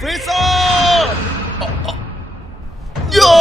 ฟรีเซอร์ย่า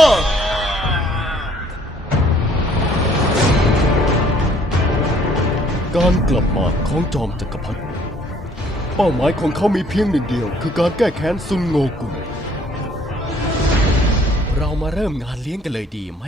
การกลับมาของจอมจักรพรรดิเป้าหมายของเขามีเพียงหนึ่งเดียว คือการแก้แค้นซุนโงกุลเรามาเริ่มงานเลี้ยงกันเลยดีไหม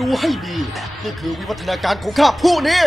ดูให้ดี นี่คือวิวัฒนาการของข้าผู้นี้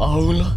เอาละ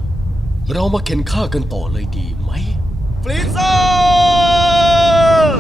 เรามาเข็นฆ่ากันต่อเลยดีไหมฟรีเซอร์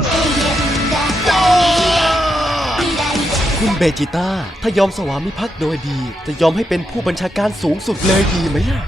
คุณเบจิต้า ถ้ายอมสวามิภักดิ์โดยดี จะยอมให้เป็นผู้บัญชาการสูงสุดเลยดีไหมล่ะ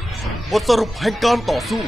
บทสรุปแห่งการต่อสู้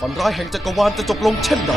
ฝันร้ายแห่งจักรวาลจะจบลงเช่นใด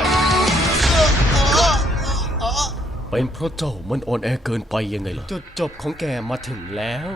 เป็นเพราะเจ้ามันอ่อนแอเกินไปยังไงล่ะ จุดจบของแกมาถึงแล้ว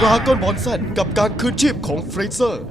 ดราก้อนบอลแซนกับการคืนชีพของฟรีเซอร์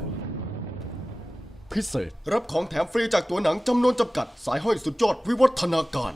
พิเศษ รับของแถมฟรีจากตัวหนังจำนวนจำกัด สายห้อยสุดยอดวิวัฒนาการ